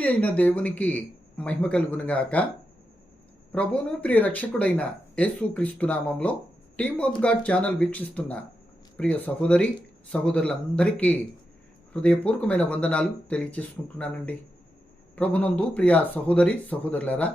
తండ్రి అయిన దేవునికి మహిమ కలుగునుగాక ప్రభువును ప్రియ రక్షకుడైన యేసు క్రీస్తు నామంలో టీమ్ ఆఫ్ గాడ్ ఛానల్ వీక్షిస్తున్న ప్రియ సహోదరి సహోదరులందరికీ హృదయపూర్వకమైన వందనాలు తెలియచేసుకుంటున్నానండి. ప్రభునందు ప్రియ సహోదరి సహోదరులరా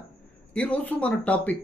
ఈరోజు మన టాపిక్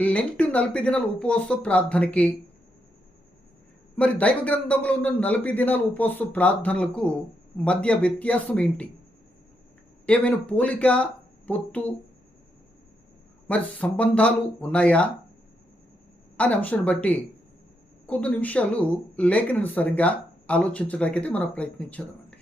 లెంట్ నలభై దినాల ఉపవాస ప్రార్థనకి మరి దైవ గ్రంథంలో ఉన్న నలభై దినాల ఉపవాస ప్రార్థనలకు మధ్య వ్యత్యాసం ఏంటి ఏమైనా పోలిక పొత్తు మరి సంబంధాలు ఉన్నాయా అనే అంశాన్ని బట్టి కొద్ది నిమిషాలు లేఖననుసారంగా ఆలోచించడానికైతే మనం ప్రయత్నించేదామండి.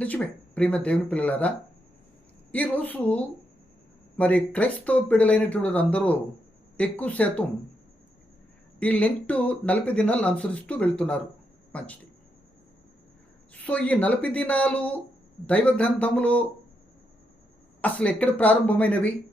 నిజమే ప్రేమ దేవుని పిల్లలారా ఈరోజు మరి క్రైస్తవ పిడలైనటువంటి అందరూ ఎక్కువ శాతం ఈ లెంట్ నలభై దినాలు అనుసరిస్తూ వెళ్తున్నారు. మంచిది. సో ఈ నలభై దినాలు దైవ గ్రంథంలో అసలు ఎక్కడ ప్రారంభమైనవి?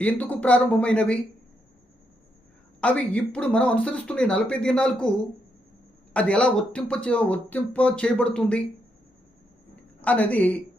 ఎందుకు ప్రారంభమైనవి? అవి ఇప్పుడు మనం అనుసరిస్తున్న నలభై దినాలకు అది ఎలా వర్తింప చే- వర్తింప చేయబడుతుంది అనేది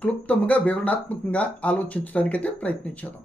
క్లుప్తంగా వివరణాత్మకంగా ఆలోచించడానికైతే ప్రయత్నించేద్దాం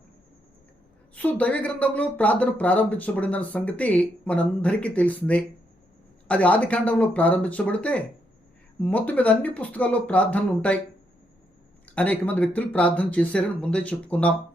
సో దైవ గ్రంథంలో ప్రార్థన ప్రారంభించబడిందన్న సంగతి మనందరికీ తెలిసిందే. అది ఆది కాండంలో ప్రారంభించబడితే మొత్తం మీద అన్ని పుస్తకాల్లో ప్రార్థనలు ఉంటాయి. అనేక మంది వ్యక్తులు ప్రార్థన చేశారని ముందే చెప్పుకున్నాం.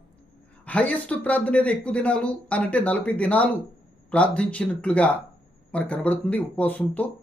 హయ్యెస్ట్ ప్రార్థన అనేది ఎక్కువ దినాలు అని అంటే నలభై దినాలు ప్రార్థించినట్లుగా మనకు కనబడుతుంది ఉపవాసంతో.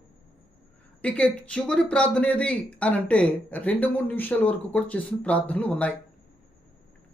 ఇక చివరి ప్రార్థన ఏది? అని అంటే రెండు మూడు నిమిషాల వరకు కూడా చేసిన ప్రార్థనలు ఉన్నాయి.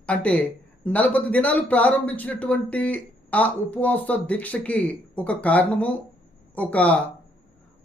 అంటే నలభై దినాలు ప్రారంభించినటువంటి ఆ ఉపవాస దీక్షకి ఒక కారణము ఒక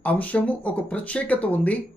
అంశము ఒక ప్రత్యేకత ఉంది.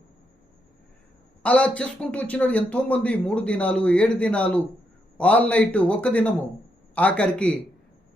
అలా చేసుకుంటూ వచ్చిన ఎంతోమంది. మూడు దినాలు ఏడు దినాలు ఆల్ నైట్ ఒక దినము. ఆఖరికి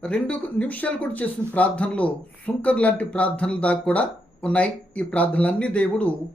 రెండు నిమిషాలు కూడా చేసిన ప్రార్థనలు సుంకర్ లాంటి ప్రార్థనలు దాకా కూడా ఉన్నాయి. ఈ ప్రార్థనలన్నీ దేవుడు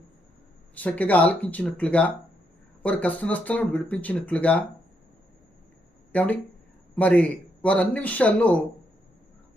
చక్కగా ఆలకించినట్లుగా వారి కష్ట నష్టాలను విడిపించినట్లుగా. ఏమండి? మరి వారు అన్ని విషయాల్లో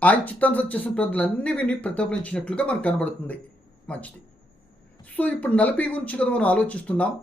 ఆయన చిత్తానుసారం చేసిన ప్రార్థనలు అన్నీ విని ప్రతిఫలించినట్లుగా మనకు కనబడుతుంది. మంచిది. సో ఇప్పుడు నలభై గురించి కదా మనం ఆలోచిస్తున్నాం.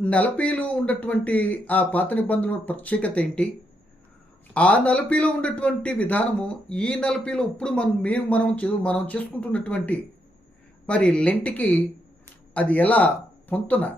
నలభైలో ఉన్నటువంటి ఆ పాత నిబంధనల ప్రత్యేకత ఏంటి? ఆ నలభైలో ఉన్నటువంటి విధానము ఈ నలభైలో ఇప్పుడు మనం మేము మనం చే- మనం చేసుకుంటున్నటువంటి మరి లెంటికి అది ఎలా పొంతన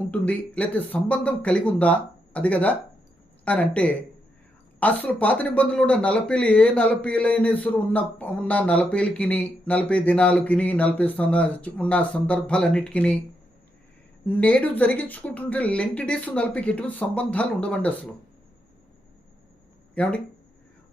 ఉంటుంది? లేకపోతే సంబంధం కలిగి ఉందా? అది కదా. అని అంటే అసలు పాత నిబంధనలు ఉన్న నలభైలు ఏ నలభైలైనేసరి ఉన్న ఉన్న నలభైలకిని నలభై దినాలకిని నలభై ఉన్న సందర్భాలన్నిటికీ నేడు జరిగించుకుంటుంటే లెంటి డేస్ నలభైకి ఎటువంటి సంబంధాలు ఉండవండి అసలు. ఏమండి?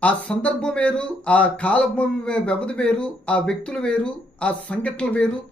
ఆ సందర్భం వేరు ఆ కాలం వ్యవధి వేరు ఆ వ్యక్తులు వేరు ఆ సంఘటనలు వేరు.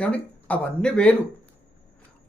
ఏమండి? అవన్నీ వేరు.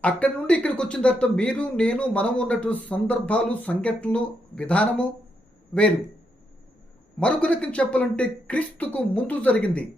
అక్కడి నుండి ఇక్కడికి వచ్చిన తర్వాత మీరు నేను మనం ఉన్నటువంటి సందర్భాలు సంఘటనలు విధానము వేరు. మరొక రకం చెప్పాలంటే క్రీస్తుకు ముందు జరిగింది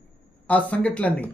ఆ సంఘటనలన్నీ.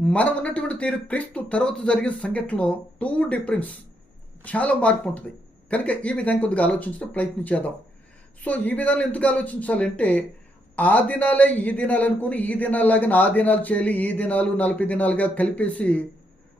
మనం ఉన్నటువంటి తీరు క్రీస్తు తర్వాత జరిగిన సంఘటనలో టూ డిఫరెన్స్ చాలా మార్పు ఉంటుంది. కనుక ఈ విధంగా కొద్దిగా ఆలోచించడం ప్రయత్నించేద్దాం సో ఈ విధానం ఎందుకు ఆలోచించాలంటే ఆ దినాలే ఈ దినాలు అనుకుని ఈ దినాలాగా ఆ దినాలు చేయాలి ఈ దినాలు నలభై దినాలుగా కలిపేసి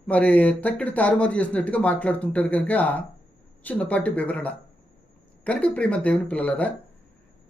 మరి తక్కిడి తారుమారు చేసినట్టుగా మాట్లాడుతుంటారు కనుక చిన్నపాటి వివరణ. కనుక ప్రేమ దేవుని పిల్లలరా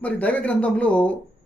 మరి దైవ గ్రంథంలో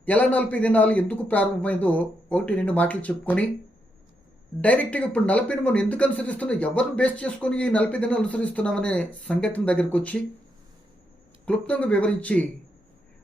ఎలా నలభై దినాలు ఎందుకు ప్రారంభమైందో ఒకటి రెండు మాటలు చెప్పుకొని డైరెక్ట్గా ఇప్పుడు నలభై మనం ఎందుకు అనుసరిస్తున్నాం ఎవరిని బేస్ చేసుకొని ఈ నలభై దినాలు అనుసరిస్తున్నామనే సంఘటన దగ్గరకు వచ్చి క్లుప్తంగా వివరించి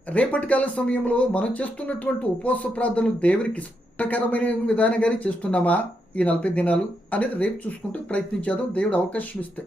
రేపటి కాల సమయంలో మనం చేస్తున్నటువంటి ఉపవాస ప్రార్థనలు దేవునికి ఇష్టకరమైన విధానంగానే చేస్తున్నామా ఈ నలభై దినాలు అనేది రేపు చూసుకుంటూ ప్రయత్నించేద్దాం. దేవుడు అవకాశం ఇస్తే.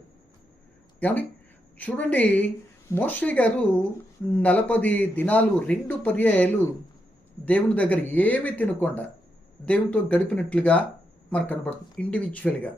ఏమండి? చూడండి మోషే గారు నలపది దినాలు రెండు పర్యాయాలు దేవుని దగ్గర ఏమీ తినకుండా దేవునితో గడిపినట్లుగా మనకు కనబడుతుంది ఇండివిజువల్గా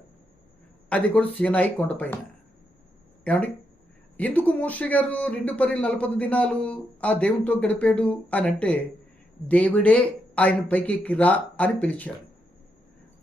అది కూడా సీనాయి కొండపైన. ఏమండి? ఎందుకు మూర్షి గారు రెండు పరి నలభై దినాలు ఆ దేవునితో గడిపాడు అని అంటే దేవుడే ఆయన పైకి రా అని పిలిచాడు.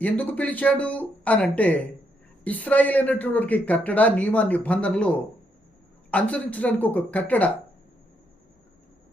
ఎందుకు పిలిచాడు అని అంటే ఇస్రాయిల్ అనేటువంటి కట్టడ నియమ నిబంధనలో అనుసరించడానికి ఒక కట్టడ.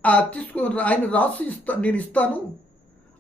ఆ తీసుకు ఆయన రాసి ఇస్తా నేను ఇస్తాను.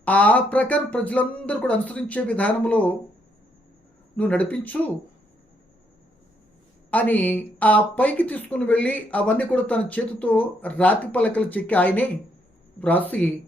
ఆ ప్రకారం ప్రజలందరూ కూడా అనుసరించే విధానంలో నువ్వు నడిపించు అని ఆ పైకి తీసుకుని వెళ్ళి అవన్నీ కూడా తన చేతితో రాతి పలకలు చెక్కి ఆయనే వ్రాసి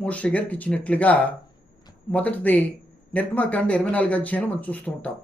మోషే గారికి ఇచ్చినట్లుగా మొదటిది నిర్మాకాండ ఇరవై నాలుగు అధ్యాయంలో మనం చూస్తూ ఉంటాం.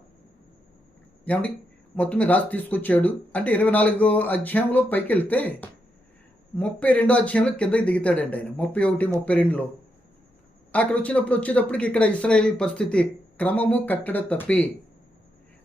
ఏమండి? మొత్తం రాసి తీసుకొచ్చాడు. అంటే ఇరవై నాలుగో అధ్యాయంలో పైకి వెళ్తే ముప్పై రెండో అధ్యాయంలో కిందకి దిగుతాడండి ఆయన. ముప్పై ఒకటి ముప్పై రెండులో. అక్కడ వచ్చినప్పుడు వచ్చేటప్పటికి ఇక్కడ ఇస్రాయేల్ పరిస్థితి క్రమము కట్టడ తప్పి.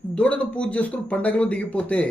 దూడను పూజ చేసుకుని పండగలో దిగిపోతే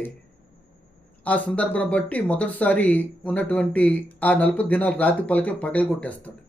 ఆ సందర్భం బట్టి మొదటిసారి ఉన్నటువంటి ఆ నలభై దినాలు రాతి పలకలు పగలు కొట్టేస్తాడు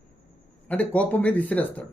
అంటే కోపం మీద ఇసిరేస్తాడు.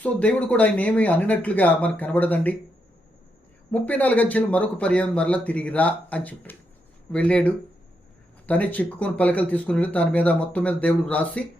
సో దేవుడు కూడా ఆయన ఏమి అనినట్లుగా మనకు కనబడదండి. ముప్పై నాలుగు అంచెలు మరొక పర్యాయం మరలా తిరిగి రా అని చెప్పాడు. వెళ్ళాడు. తనే చిక్కుకొని పలకలు తీసుకుని దాని మీద మొత్తం మీద దేవుడు రాసి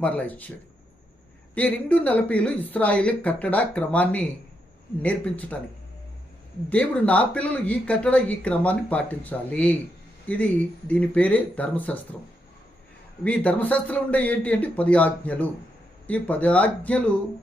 మరలా ఇచ్చాడు. ఈ రెండు నలపీలు ఇస్రాయిల్ కట్టడ క్రమాన్ని నేర్పించటానికి. దేవుడు నా పిల్లలు ఈ కట్టడ ఈ క్రమాన్ని పాటించాలి. ఇది దీని పేరే ధర్మశాస్త్రం. ఈ ధర్మశాస్త్రం ఉండే ఏంటి అంటే పది ఆజ్ఞలు. ఈ పది ఆజ్ఞలు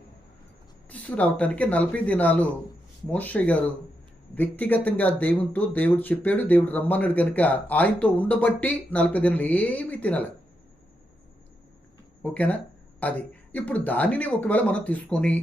తీసుకురావటానికి నలభై దినాలు మోషే గారు వ్యక్తిగతంగా దేవునితో దేవుడు చెప్పాడు దేవుడు రమ్మన్నాడు కనుక ఆయనతో ఉండబట్టి నలభై దినాలు ఏమీ తినాలి. ఓకేనా? అది. ఇప్పుడు దానిని ఒకవేళ మనం తీసుకొని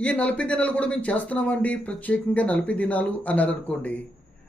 ఈ నలభై దినాలు కూడా మేము చేస్తున్నామండి ప్రత్యేకంగా నలభై దినాలు అన్నారు అనుకోండి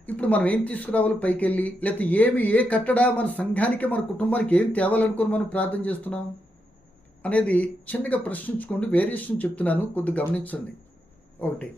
ఇప్పుడు మనం ఏం తీసుకురావాలి పైకి వెళ్ళి లేకపోతే ఏమి ఏ కట్టడా మన సంఘానికి మన కుటుంబానికి ఏం తేవాలనుకుని మనం ప్రార్థన చేస్తున్నాం? అనేది చిన్నగా ప్రశ్నించుకోండి వేరియేషన్ చెప్తున్నాను కొద్దిగా గమనించండి. ఒకటి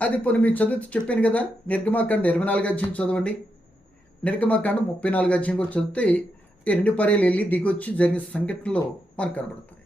అది పోనీ మీరు చదివితే చెప్పాను కదా నిర్గమాకాండ ఇరవై నాలుగు అధ్యాయం చదవండి. నిర్గమాకాండ ముప్పై నాలుగు అధ్యాయం కూడా చదివితే ఈ రెండు పర్యాలు వెళ్ళి దిగొచ్చి జరిగిన సంఘటనలో మనకు కనబడతాయి.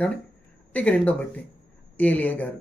ఏమండి? ఇక రెండో భక్తి ఏలియా గారు.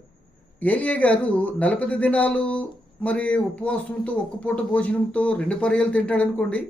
ఏలియా గారు నలభై దినాలు మరి ఉపవాసంతో ఒక్క పూట భోజనంతో రెండు పర్యాలు తింటాడు అనుకోండి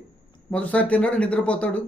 మొదటిసారి తిన్నాడు నిద్రపోతాడు.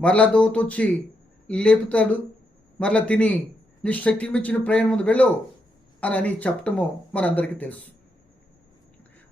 మరలా దోతొచ్చి లేపుతాడు. మరలా తిని నీ శక్తికి మించిన ప్రయాణం ముందు వెళ్ళవు అని అని చెప్పటము మనందరికీ తెలుసు.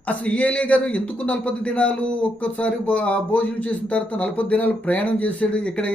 అసలు ఈ ఏలియా గారు ఎందుకు నలభై దినాలు ఒక్కసారి ఆ భోజనం చేసిన తర్వాత నలభై దినాలు ప్రయాణం చేశాడు? ఇక్కడ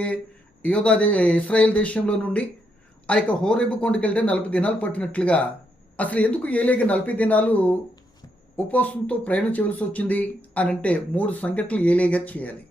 యోగా ఇస్రాయేల్ దేశంలో నుండి ఆ యొక్క హోరేబు కొండకెళ్తే నలభై దినాలు పట్టినట్లుగా అసలు ఎందుకు ఏలేక నలభై దినాలు ఉపవాసంతో ప్రయాణం చేయవలసి వచ్చింది అని అంటే మూడు సంఘటనలు ఏలేగా చేయాలి.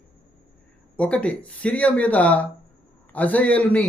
ఒకటి సిరియా మీద అజయేలుని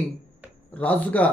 రాజుగా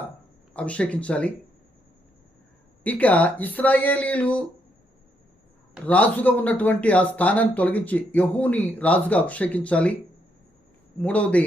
అభిషేకించాలి. ఇక ఇస్రాయేలీలు రాజుగా ఉన్నటువంటి ఆ స్థానాన్ని తొలగించి యహూని రాజుగా అభిషేకించాలి. మూడవది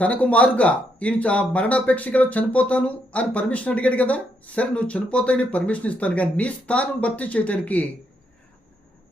తనకు మారుగా ఈయన చ- మరణాపేక్షగా చనిపోతాను అని పర్మిషన్ అడిగాడు కదా? సరే నువ్వు చనిపోతాయని పర్మిషన్ ఇస్తాను కానీ నీ స్థానం భర్తీ చేయడానికి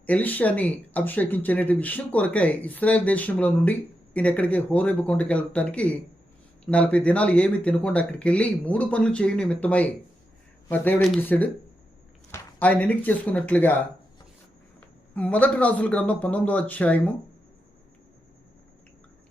ఎలిషాని అభిషేకించే విషయం కొరకై ఇస్రాయల్ దేశంలో నుండి ఈయన ఎక్కడికి హోరేబు కొండకి వెళ్ళటానికి నలభై దినాలు ఏమీ తినకుండా అక్కడికి వెళ్ళి మూడు పనులు చేయని నిమిత్తమై మరి దేవుడు ఏం చేశాడు? ఆయన ఎన్నిక చేసుకున్నట్లుగా మొదటి రాజుల గ్రంథం పంతొమ్మిదో అధ్యాయము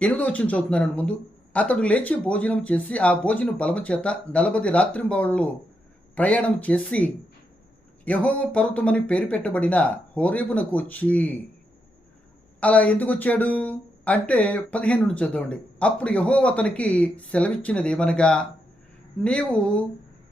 ఎనిమిదో వచ్చిన చదువుతున్నానండి ముందు. అతడు లేచి భోజనం చేసి ఆ భోజన బలము చేత నలభై రాత్రింబవళ్ళు ప్రయాణం చేసి యహోవ పర్వతమని పేరు పెట్టబడిన హోరేబునకు వచ్చి అలా ఎందుకు వచ్చాడు? అంటే పదిహేను నుంచి చదవండి. అప్పుడు యహోవ అతనికి సెలవిచ్చినది ఏమనగా నీవు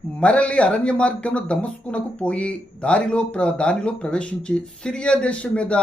మరలి అరణ్య మార్గంలో దమస్కునకు పోయి దారిలో ప్ర దానిలో ప్రవేశించి సిరియా దేశం మీద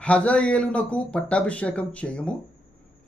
హజాయేలునకు పట్టాభిషేకం చేయము.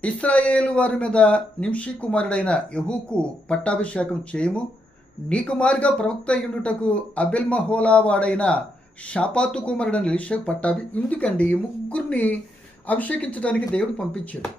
ఇస్రాయేలు వారి మీద నింషి కుమారుడైన యహూకు పట్టాభిషేకం చేయము. నీ కుమారుగా ప్రవక్త అయ్యుండుటకు అబెల్మహోలా వాడైన షాపాతు కుమారుడైన ఎలిషా పట్టాభి ఎందుకండి ఈ ముగ్గురిని అభిషేకించడానికి దేవుడు పంపించాడు.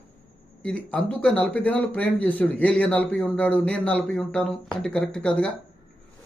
ఇది అందుక నలభై దినాలు ప్రయాణం చేశాడు. ఏలియా నలభై ఉన్నాడు నేను నలభై ఉంటాను అంటే కరెక్ట్ కాదుగా?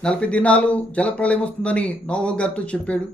నలభై దినాలు జలప్రళయం వస్తుందని నోవో గారితో చెప్పాడు.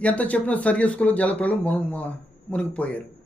ఎంత చెప్పినా సర్యస్కులు జలప్రలయం మును మునిగిపోయారు.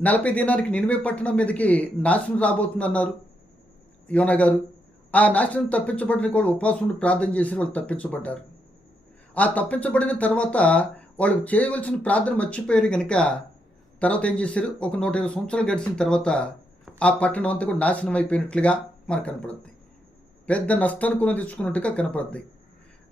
నలభై దినానికి నినివే పట్టణం మీదకి నాశనం రాబోతుందన్నారు యోనా గారు. ఆ నాశనం తప్పించబడిన కూడా ఉపవాసం ప్రార్థన చేసి వాళ్ళు తప్పించబడ్డారు. ఆ తప్పించబడిన తర్వాత వాళ్ళు చేయవలసిన ప్రార్థన మర్చిపోయారు కనుక తర్వాత ఏం చేశారు? ఒక నూట ఇరవై సంవత్సరాలు గడిచిన తర్వాత ఆ పట్టణం అంతా కూడా నాశనం అయిపోయినట్లుగా మనకు కనపడుద్ది. పెద్ద నష్టాన్ని కొని తెచ్చుకున్నట్టుగా కనపడుద్ది.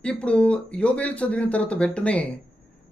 ఇప్పుడు యోవేలు చదివిన తర్వాత వెంటనే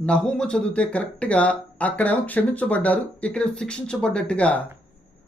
నహూము చదివితే కరెక్ట్గా అక్కడేమో క్షమించబడ్డారు ఇక్కడ శిక్షించబడ్డట్టుగా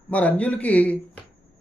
మరి అన్యులకి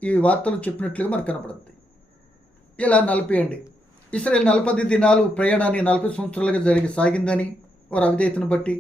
ఈ వార్తలు చెప్పినట్లుగా మనకు కనపడుద్ది ఇలా నలపేయండి. ఇస్రాయల్ నలభై దినాలు ప్రయాణాన్ని నలభై సంవత్సరాలుగా జరిగి సాగిందని వారి అవిధేయతను బట్టి.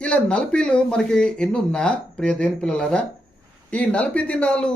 ఇలా నలభీలు మనకి ఎన్నున్నా ప్రియ దేని పిల్లలారా ఈ నలభై దినాలు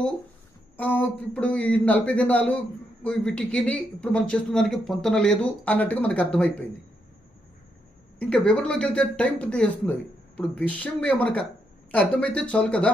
ఇప్పుడు ఈ నలభై దినాలు వీటికి ఇప్పుడు మనం చేస్తున్న దానికి పొంతన లేదు అన్నట్టుగా మనకు అర్థమైపోయింది. ఇంకా వివరంలోకి వెళ్తే టైం పూర్తి చేస్తుంది. ఇప్పుడు విషయం మనకు అర్థమైతే చాలు కదా.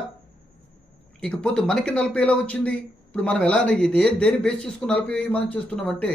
ఇకపోతే మనకి నలభై ఎలా వచ్చింది. ఇప్పుడు మనం ఎలా ఇదే దేని బేస్ చేసుకుని నలభై మనం చేస్తున్నామంటే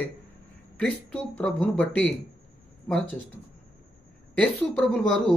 క్రీస్తు ప్రభును బట్టి మనం చేస్తున్నాం. యేసు ప్రభుల వారు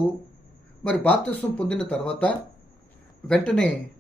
మరి బాప్తిస్వం పొందిన తర్వాత వెంటనే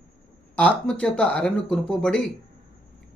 ఆత్మచేత అరణ్యం కొనుకోబడి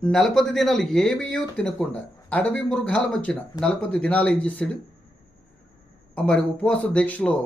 నలపది దినాలు ఏమీయో తినకుండా అడవి మృగాల మధ్యన నలపది దినాలు ఏం చేశాడు? మరి ఉపవాస దీక్షలో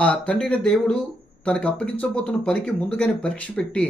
ఆ తండ్రిని దేవుడు తనకు అప్పగించబోతున్న పనికి ముందుగానే పరీక్ష పెట్టి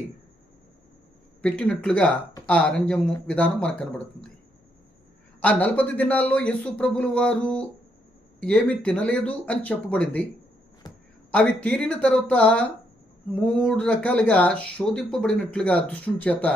పెట్టినట్లుగా ఆ అరణ్యం విధానం మనకు కనబడుతుంది. ఆ నలభై దినాల్లో యేసు ప్రభులు వారు ఏమి తినలేదు అని చెప్పబడింది. అవి తీరిన తర్వాత మూడు రకాలుగా శోధింపబడినట్లుగా దుష్టుని చేత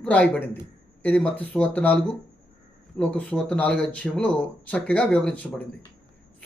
వ్రాయబడింది. ఇది మత్స్య సువార్త నాలుగు లోక సువార్త నాలుగు అధ్యాయంలో చక్కగా వివరించబడింది.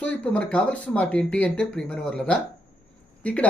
సో ఇప్పుడు మనకు కావాల్సిన మాట ఏంటి అంటే ప్రియమైన వర్లరా ఇక్కడ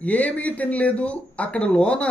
ఏమీ తినలేదు అక్కడ లోన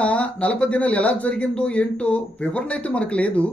నలభై దినాలు ఎలా జరిగిందో ఏంటో వివరణ అయితే మనకు లేదు.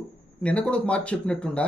నిన్న కూడా ఒక మాట చెప్పినట్టుండా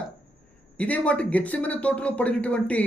ఇదే మాట గెట్సిమిన తోటలో పడినటువంటి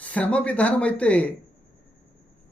శ్రమ విధానం అయితే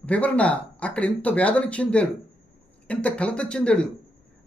వివరణ అక్కడ ఇంత వేదన చెందాడు ఇంత కలత చెందాడు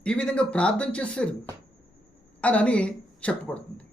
ఈ విధంగా ప్రార్థన చేశారు అని అని చెప్పబడుతుంది.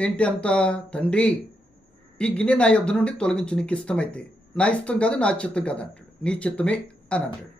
ఏంటి అంత తండ్రి? ఈ గిన్నె నా యుద్ధ నుండి తొలగించు నీకు ఇష్టమైతే. నా ఇష్టం కాదు నా చిత్తం కాదు అంటాడు. నీ చిత్తమే అని అంటాడు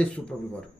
యేసు ప్రభు వారు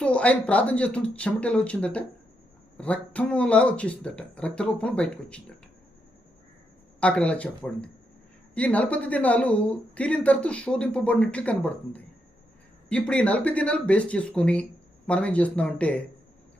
సో ఆయన ప్రార్థన చేస్తుంటే చెమట వచ్చిందట? రక్తములా వచ్చేసిందట. రక్త రూపంలో బయటకు వచ్చిందట. అక్కడ అలా చెప్పబడింది? ఈ నలభై దినాలు తీరిన తర్వాత శోధింపబడినట్లు కనబడుతుంది. ఇప్పుడు ఈ నలభై దినాలు బేస్ చేసుకొని మనం ఏం చేస్తున్నామంటే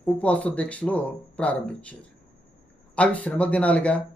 ఉపవాస దీక్షలో ప్రారంభించారు. అవి శ్రమ దినాలుగా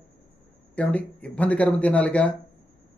ఏమండి? ఇబ్బందికరమైన దినాలుగా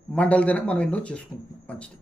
మండల దినం మనం ఎన్నో చేసుకుంటున్నాం. మంచిది.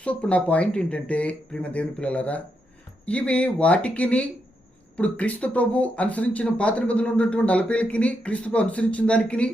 సో ఇప్పుడు నా పాయింట్ ఏంటంటే ప్రియమ దేవుని పిల్లలారా ఇవి వాటికిని ఇప్పుడు క్రీస్తు ప్రభు అనుసరించిన పాత్ర నిబంధనలు ఉన్నటువంటి నలభైలకి క్రీస్తు ప్రభు అనుసరించిన దానికి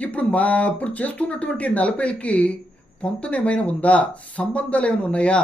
ఇప్పుడు మా ఇప్పుడు చేస్తున్నటువంటి నలభైలకి పొంతన ఏమైనా ఉందా? సంబంధాలు ఏమైనా ఉన్నాయా?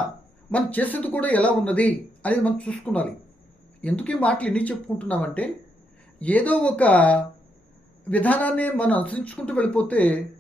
మనం చేసేది కూడా ఎలా ఉన్నది? అనేది మనం చూసుకోవాలి ఎందుకు ఈ మాటలు ఎన్ని చెప్పుకుంటున్నామంటే ఏదో ఒక విధానాన్ని మనం అనుసరించుకుంటూ వెళ్ళిపోతే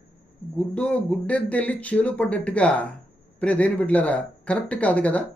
గుడ్డు గుడ్డెద్దెళ్ళి చేలు పడ్డట్టుగా ప్రేదేని దేని కరెక్ట్ కాదు కదా?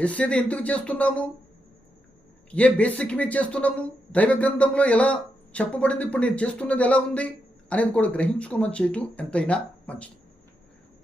చేసేది ఎందుకు చేస్తున్నాము? ఏ బేసిక్ మీద చేస్తున్నాము? దైవ గ్రంథంలో ఎలా చెప్పబడింది? ఇప్పుడు నేను చేస్తున్నది ఎలా ఉంది? అనేది కూడా గ్రహించుకోమని చేయటం ఎంతైనా మంచిది.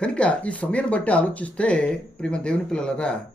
కనుక ఈ సమయాన్ని బట్టి ఆలోచిస్తే ప్రేమ దేవుని పిల్లలరా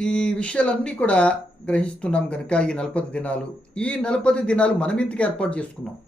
ఈ విషయాలన్నీ కూడా గ్రహిస్తున్నాం కనుక ఈ నలపది దినాలు. ఈ నలపది దినాలు మనం ఇంతకు ఏర్పాటు చేసుకున్నాం.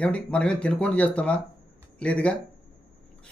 ఏమండి? మనమేం తినకుండా చేస్తామా? లేదుగా?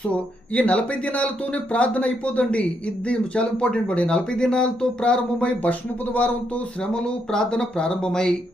సో ఈ నలభై దినాలతోనే ప్రార్థన అయిపోదండి. ఇది చాలా ఇంపార్టెంట్ పడి నలభై దినాలతో ప్రారంభమై భస్మపుద బుధవారంతో శ్రమలు ప్రార్థన ప్రారంభమై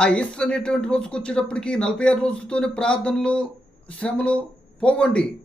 ఆ ఈస్టర్ అనేటువంటి రోజుకు వచ్చేటప్పటికి నలభై ఆరు రోజులతోనే ప్రార్థనలు శ్రమలు పోవండి.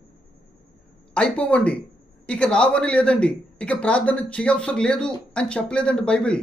అయిపోవండి. ఇక రావని లేదండి. ఇక ప్రార్థన చేయవసరం లేదు అని చెప్పలేదండి బైబిల్.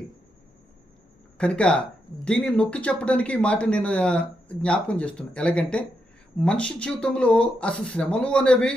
కనుక దీన్ని నొక్కి చెప్పడానికి ఈ మాట నేను జ్ఞాపకం చేస్తున్నాను ఎలాగంటే మనిషి జీవితంలో అసలు శ్రమలు అనేవి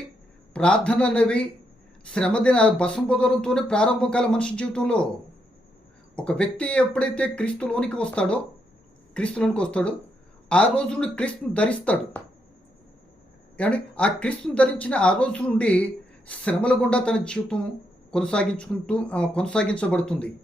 ప్రార్థన అనేవి శ్రమ దిన బసంపదూరంతోనే ప్రారంభం కాల మనిషి జీవితంలో. ఒక వ్యక్తి ఎప్పుడైతే క్రీస్తులోనికి వస్తాడో క్రీస్తులోనికి వస్తాడో ఆ రోజు నుండి క్రీస్తుని ధరిస్తాడు. ఏమండి? ఆ క్రీస్తుని ధరించిన ఆ రోజు నుండి శ్రమల గుండా తన జీవితం కొనసాగించుకుంటూ కొనసాగించబడుతుంది.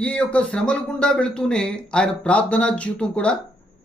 ఈ యొక్క శ్రమల గుండా వెళుతూనే ఆయన ప్రార్థనా జీవితం కూడా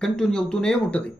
కంటిన్యూ అవుతూనే ఉంటుంది.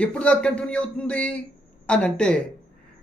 ఎప్పుడు దాకా కంటిన్యూ అవుతుంది? అని అంటే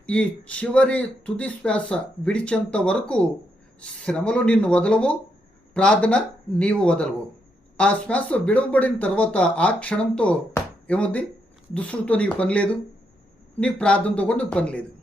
ఈ చివరి తుది శ్వాస విడిచేంత వరకు శ్రమలు నిన్ను వదలవు ప్రార్థన నీవు వదలవు. ఆ శ్వాస విడవబడిన తర్వాత ఆ క్షణంతో ఏమవుద్ది? దుస్తులతో నీకు పని లేదు నీ ప్రార్థనతో కూడా నీకు పని లేదు.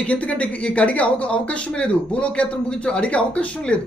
ఇక ఎందుకంటే ఇక అడిగే అవకా అవకాశం లేదు. భూలోకేత్రం ముగించడం అడిగే అవకాశం లేదు.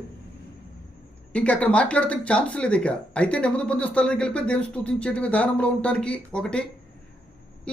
ఇంక అక్కడ మాట్లాడటానికి ఛాన్స్ లేదు ఇక. అయితే నెమ్మది పొందే స్థలానికి వెళ్ళిపోయి దేవుని స్థుతించేటి విధానంలో ఉండటానికి ఒకటి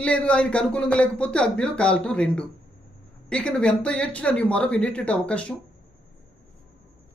లేదు. ఆయనకు అనుకూలంగా లేకపోతే అగ్నిలో కాలటం రెండు. ఇక నువ్వు ఎంత ఏడ్చినా నీ మొర వినేటట్టు అవకాశం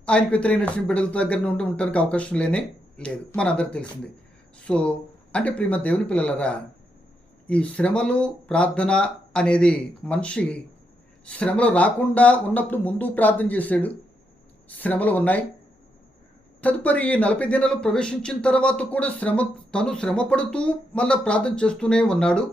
ఆయనకు వ్యతిరేక బిడ్డల దగ్గర నుండి ఉండడానికి అవకాశం లేనే లేదు. మనందరికి తెలిసింది. సో అంటే ప్రియమ దేవుని పిల్లలరా ఈ శ్రమలు ప్రార్థన అనేది మనిషి శ్రమలు రాకుండా ఉన్నప్పుడు ముందు ప్రార్థన చేశాడు. శ్రమలు ఉన్నాయి. తదుపరి ఈ నలభై దినాలు ప్రవేశించిన తర్వాత కూడా శ్రమ తను శ్రమ పడుతూ మళ్ళీ ప్రార్థన చేస్తూనే ఉన్నాడు.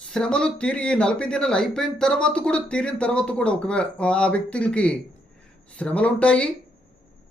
శ్రమలు తీరి ఈ నలభై దినాలు అయిపోయిన తర్వాత కూడా తీరిన తర్వాత కూడా ఒక ఆ వ్యక్తులకి శ్రమలు ఉంటాయి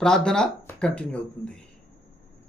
ప్రార్థన కంటిన్యూ అవుతుంది.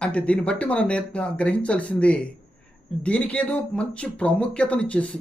అంటే దీన్ని బట్టి మనం గ్రహించాల్సింది దీనికి ఏదో మంచి ప్రాముఖ్యతనిచ్చేసి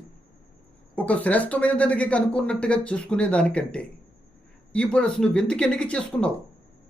ఒక శ్రేష్టమైన దానికి కనుక్కున్నట్టుగా చేసుకునే దానికంటే ఈ అసలు నువ్వు ఎందుకు ఎన్నిక చేసుకున్నావు?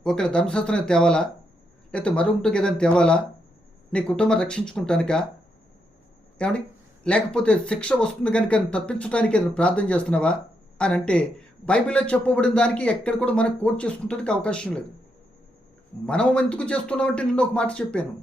ఒకవేళ ధర్మశాస్త్రం తేవాలా? లేకపోతే మరొకటికి ఏదైనా తేవాలా? నీ కుటుంబం రక్షించుకుంటానికా? ఏమండి? లేకపోతే శిక్ష వస్తుంది కనుక తప్పించడానికి ఏదైనా ప్రార్థన చేస్తున్నావా? అని అంటే బైబిల్లో చెప్పబడిన దానికి ఎక్కడ కూడా మనం కోట్ చేసుకుంటానికి అవకాశం లేదు. మనం ఎందుకు చేస్తున్నామంటే నిన్న ఒక మాట చెప్పాను.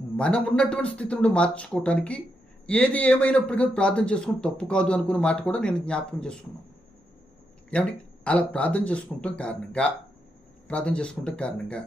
మనం ఉన్నటువంటి స్థితి నుండి మార్చుకోవటానికి ఏది ఏమైనప్పటికీ ప్రార్థన చేసుకుని తప్పు కాదు అనుకున్న మాట కూడా నేను జ్ఞాపకం చేసుకున్నాను. ఏమంటే అలా ప్రార్థన చేసుకుంటాం కారణంగా ప్రార్థన చేసుకుంటాం కారణంగా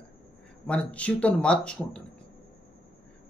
మన జీవితాన్ని మార్చుకుంటానికి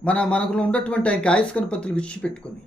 మన మనకులో ఉన్నటువంటి ఆయనకి ఆయుష్కనపత్రులు విడిచిపెట్టుకొని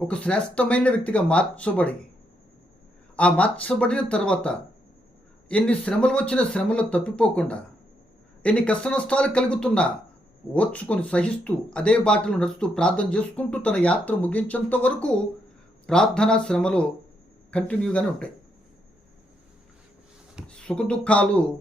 ఒక శ్రేష్టమైన వ్యక్తిగా మార్చబడి ఆ మార్చబడిన తర్వాత ఎన్ని శ్రమలు వచ్చిన శ్రమలో తప్పిపోకుండా ఎన్ని కష్ట నష్టాలు కలుగుతున్నా ఓర్చుకొని సహిస్తూ అదే బాటలు నడుస్తూ ప్రార్థన చేసుకుంటూ తన యాత్ర ముగించేంత వరకు ప్రార్థనా శ్రమలో కంటిన్యూగానే ఉంటాయి. సుఖదుఖాలు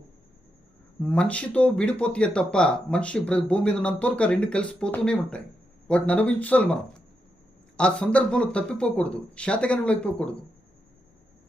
మనిషితో విడిపోతాయే తప్ప మనిషి భూమి మీద ఉన్నంతవరకు రెండు కలిసిపోతూనే ఉంటాయి. వాటిని అనుభవించాలి మనం. ఆ సందర్భంలో తప్పిపోకూడదు శాతగానం అయిపోకూడదు.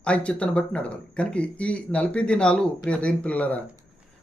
ఆయన చిత్తను బట్టి నడవాలి. కనుక ఈ నలభై దినాలు ప్రియ దేని పిల్లలరా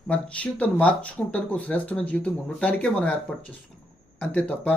మన జీవితాన్ని మార్చుకుంటానికి ఒక శ్రేష్టమైన జీవితం ఉండటానికే మనం ఏర్పాటు చేసుకున్నాం. అంతే తప్ప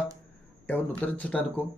ఎవరిని ఉద్ధరించడానికో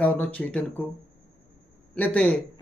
ఎవరినో చేయటానికో లేతే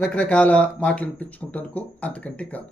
రకరకాల మాటలు అనిపించుకుంటానికో అంతకంటే కాదు.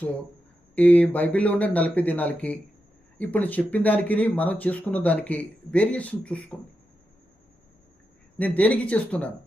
సో ఈ బైబిల్లో ఉన్న నలభై దినాలకి ఇప్పుడు నేను చెప్పిన దానికి మనం చేసుకున్న దానికి వేరియేషన్ చూసుకోండి. నేను దేనికి చేస్తున్నాను?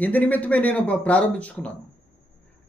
ఎందు నిమిత్తమే నేను ప్రారంభించుకున్నాను.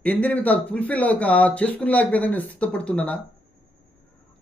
ఎందుకు తాను ఫుల్ఫిల్ అవ్వక చేసుకునేలాగా విధంగా నేను సిద్ధపడుతున్నానా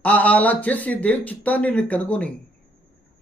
అలా చేసి దేవుని చిత్తాన్ని నేను కనుగొని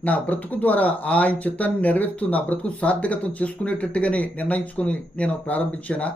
నా బ్రతుకు ద్వారా ఆయన చిత్తాన్ని నెరవేరుస్తూ నా బ్రతుకు సార్థకతం చేసుకునేటట్టుగానే నిర్ణయించుకొని నేను ప్రారంభించానా?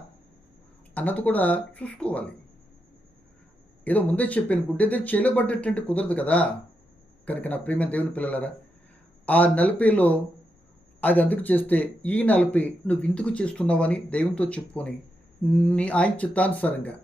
అన్నది కూడా చూసుకోవాలి. ఏదో ముందే చెప్పాను గుడ్డేదే చేయలేబడ్డేటంటే కుదరదు కదా? కనుక నా ప్రేమ దేవుని పిల్లలరా ఆ నలభైలో అది అందుకు చేస్తే ఈ నలభై నువ్వు ఇందుకు చేస్తున్నావని దైవంతో చెప్పుకొని నీ ఆయన చిత్తానుసారంగా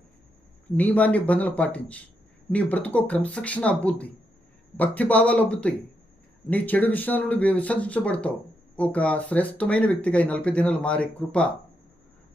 నియమా నిబంధనలు పాటించి నీ బ్రతుకు క్రమశిక్షణ అబ్బుద్ది. భక్తి భావాలు అబ్బుతాయి. నీ చెడు విషయాల నుండి విసర్జించబడతావు. ఒక శ్రేష్టమైన వ్యక్తిగా ఈ నలభై దినాలు మారే కృప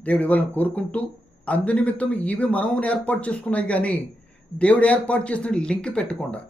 దేవుడు ఇవ్వాలని కోరుకుంటూ అందునిమిత్తం ఇవి మనం ఏర్పాటు చేసుకున్నాయి కానీ దేవుడు ఏర్పాటు చేసిన లింక్ పెట్టకుండా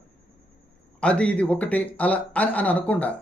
అది ఇది ఒకటే అలా అని అని అనకుండా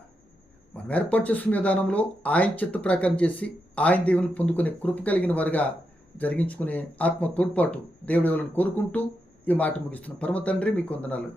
మనం ఏర్పాటు చేసుకునే విధానంలో ఆయన చిత్త ప్రకారం చేసి ఆయన దేవుని పొందుకునే కృప కలిగిన వారుగా జరిగించుకునే ఆత్మ తోడ్పాటు దేవుడు ఇవ్వాలని కోరుకుంటూ ఈ మాట ముగిస్తున్న పరమ తండ్రి మీకు వందనాలు.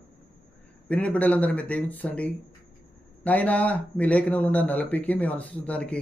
విని బిడ్డలందరూ మీరు దీవించండి నాయన మీ లేఖనంలో ఉన్న నలపికి మేము అనుసరించడానికి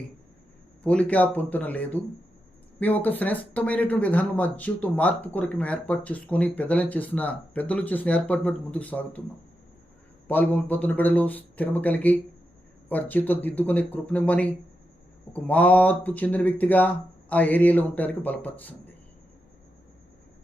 పోలిక పొంతన లేదు. మేము ఒక శ్రేష్టమైనటువంటి విధానంలో మా జీవితం మార్పు కొరకు మేము ఏర్పాటు చేసుకొని పెద్దలను చేసిన పెద్దలు చేసిన ఏర్పాటు బట్టి ముందుకు సాగుతున్నాం. పాల్గొనిపోతున్న బిడ్డలు స్థిరమ కలిగి వారి జీవితం దిద్దుకునే కృపనిమ్మని ఒక మార్పు చెందిన వ్యక్తిగా ఆ ఏరియాలో ఉండడానికి బలపరచండి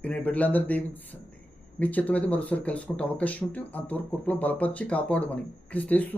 వినే బిడ్డలందరూ దీవించండి. మీ చిత్తం అయితే మరోసారి కలుసుకుంటే అవకాశం ఉంటే అంతవరకు కృపలో బలపరిచి కాపాడమని క్రిస్తేస్తు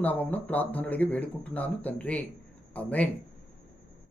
ప్రార్థన అడిగి వేడుకుంటున్నాను తండ్రి. అమేన్